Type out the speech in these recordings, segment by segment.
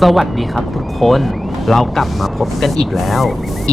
สวัสดีครับทุกคน เรากลับมาพบกันอีกแล้ว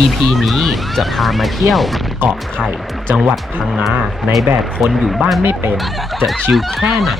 EP นี้จะพามาเที่ยวเกาะไข่ จังหวัดพังงาในแบบคนอยู่บ้านไม่เป็น จะชิลแค่ไหน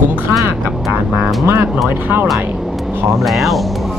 คุ้มค่ากับการมามากน้อยเท่าไหร่ พร้อมแล้ว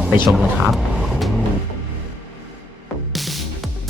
ไปชมกันครับ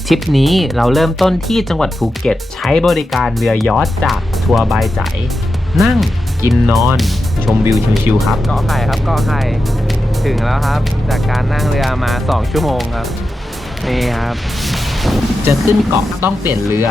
ทริปนี้เราเริ่มต้นที่จังหวัดภูเก็ต ใช้บริการเรือยอชจากทัวร์บายใจ นั่งกินนอน ชมวิวชิลๆครับเกาะไข่ครับเกาะไข่ ถึงแล้วครับ จากการนั่งเรือมา 2 ชั่วโมงครับ นี่ครับ จะขึ้นเกาะต้องเปลี่ยนเรือ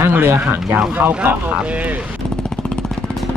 นั่งเรือหางยาวเข้าเกาะครับ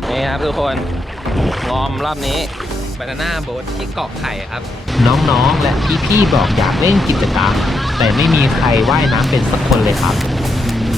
นี่ครับทุกคนงอมรอบนี้บานาน่าโบ๊ทที่เกาะไข่ครับ น้องๆ และพี่ๆบอกอยากเล่นกิจกรรม แต่ไม่มีใครว่ายน้ำเป็นสักคนเลยครับ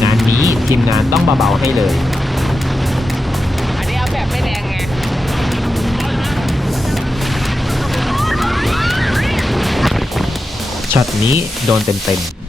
งานนี้ทีมงานต้องเบาๆให้เลย ช็อตนี้โดนเต็มๆ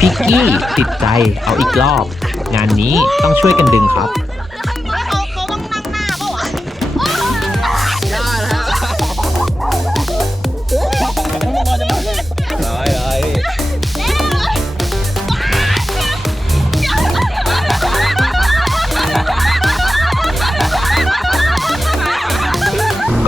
พิกกี้ติดใจเอาอีกรอบ งานนี้ต้องช่วยกันดึงครับ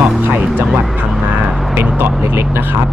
เกาะไข่จังหวัดพังงาเป็นเกาะเล็กๆนะครับ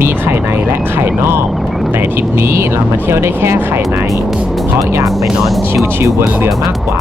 มีไข่ในและไข่นอก แต่ทริปนี้เรามาเที่ยวได้แค่ไข่ใน เพราะอยากไปนอนชิลๆบนเรือมากกว่า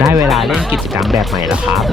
ได้เวลาเล่นกิจกรรมแบบใหม่แล้วครับเ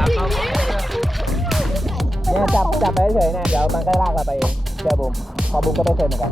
นี่ยจับจับไปเฉยๆนี่เดี๋ยวมันก็ลากเราไปเองเชื่อบุมพอบุมก็ไม่เคยเหมือนกัน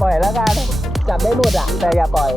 ปล่อยแล้วกัน จับได้หมดอะ แต่อย่าปล่อย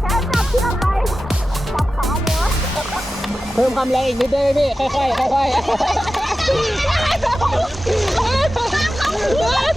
แค่จับเชือกไปจับขาเนื้อเพิ่มความแรงอีกนิดได้ไหมพี่ ค่อยๆค่อยๆ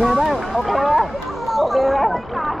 ไงบ้างโอเคไหมโอเคไหม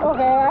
โอเคไหม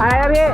อะไรนะพี่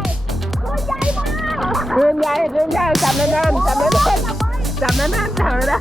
คืนใหญ่คืนใหญ่จับแน่นๆจับแน่นๆจับแน่นๆจับแน่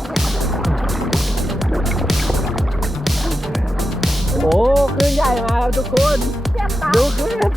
นๆ โอ้คืนใหญ่มาครับทุกคน ดูคืน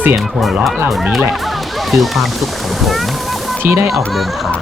เสียงหัวเราะเหล่านี้แหละ คือความสุขของผมที่ได้ออกเดินทาง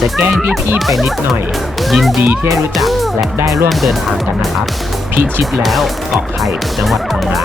จะแกล้งพี่ๆไปนิดหน่อย ยินดีที่ได้รู้จักและได้ร่วมเดินทางกันนะครับ พิชิตแล้วเกาะไข่จังหวัดพังงา